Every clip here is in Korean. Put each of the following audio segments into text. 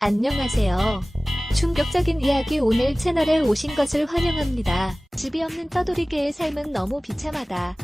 안녕하세요. 충격적인 이야기 오늘 채널에 오신 것을 환영합니다. 집이 없는 떠돌이개의 삶은 너무 비참하다.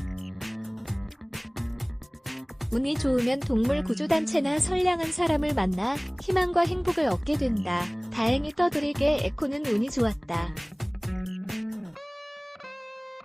운이 좋으면 동물 구조단체나 선량한 사람을 만나 희망과 행복을 얻게 된다. 다행히 떠돌이개 에코는 운이 좋았다.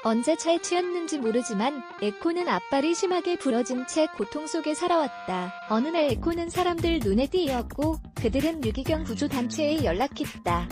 언제 차에 치였는지 모르지만 에코는 앞발이 심하게 부러진 채 고통 속에 살아왔다. 어느 날 에코는 사람들 눈에 띄었고 그들은 유기견 구조 단체에 연락했다.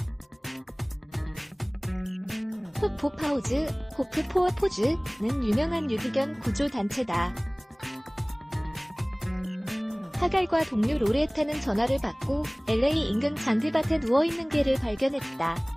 푸포파우즈, 호프포어포즈는 유명한 유기견 구조 단체다. 하갈과 동료 로레타는 전화를 받고 LA 인근 잔디밭에 누워있는 개를 발견했다.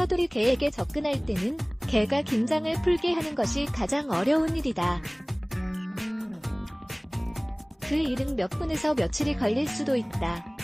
떠돌이 개에게 접근할 때는 개가 긴장을 풀게 하는 것이 가장 어려운 일이다. 그 일은 몇 분에서 며칠이 걸릴 수도 있다.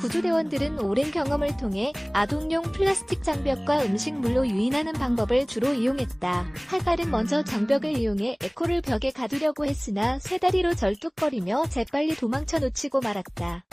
구조대원들은 오랜 경험을 통해 아동용 플라스틱 장벽과 음식물로 유인하는 방법을 주로 이용했다. 하갈은 먼저 장벽을 이용해 에코를 벽에 가두려고 했으나 세 다리로 절뚝거리며 재빨리 도망쳐 놓치고 말았다.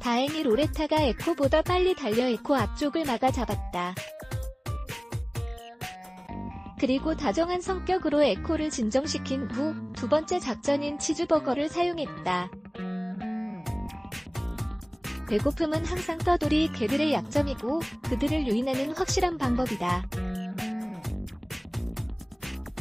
다행히 로레타가 에코보다 빨리 달려 에코 앞쪽을 막아 잡았다. 그리고 다정한 성격으로 에코를 진정시킨 후 두 번째 작전인 치즈버거를 사용했다. 배고픔은 항상 떠돌이 개들의 약점이고 그들을 유인하는 확실한 방법이다.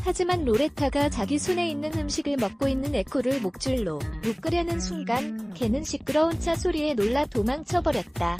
하지만 로레타가 자기 손에 있는 음식을 먹고 있는 에코를 목줄로 묶으려는 순간 개는 시끄러운 차 소리에 놀라 도망쳐버렸다.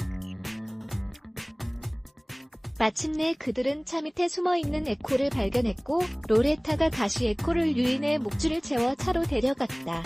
마침내 그들은 차 밑에 숨어있는 에코를 발견했고 로레타가 다시 에코를 유인해 목줄을 채워 차로 데려갔다.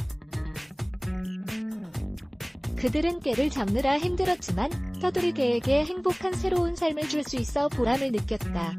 그들은 개를 잡느라 힘들었지만 터돌이 개에게 행복한 새로운 삶을 줄 수 있어 보람을 느꼈다.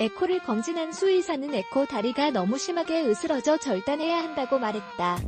에코를 검진한 수의사는 에코 다리가 너무 심하게 으스러져 절단해야 한다고 말했다.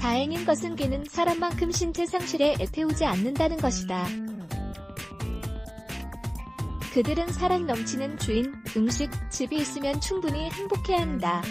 다행인 것은 개는 사람만큼 신체 상실에 애태우지 않는다는 것이다. 그들은 사랑 넘치는 주인, 음식, 집이 있으면 충분히 행복해야 한다.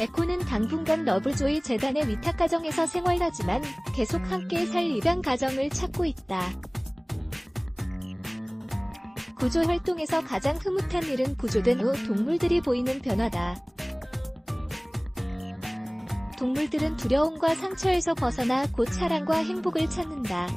에코는 당분간 러블조이 재단의 위탁 가정에서 생활하지만 계속 함께 살 입양 가정을 찾고 있다. 구조 활동에서 가장 흐뭇한 일은 구조된 후 동물들이 보이는 변화다. 동물들은 두려움과 상처에서 벗어나 곧 사랑과 행복을 찾는다.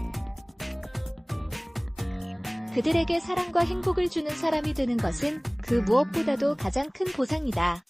그들에게 사랑과 행복을 주는 사람이 되는 것은 그 무엇보다도 가장 큰 보상이다.